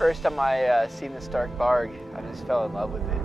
First time I uh, seen this Stark VARG, I just fell in love with it.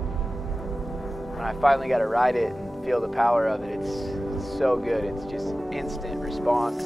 When I finally got to ride it and feel the power of it, it's, so good. It's just instant response.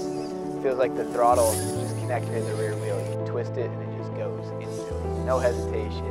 feels like the throttle is just connected in the rear wheel. You twist it and it just goes instantly. No hesitation.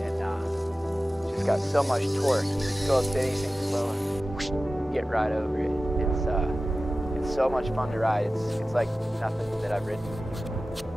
And uh, it's just got so much torque. You just go up to anything slow and get right over it. It's, uh, it's so much fun to ride. It's, it's like nothing that I've ridden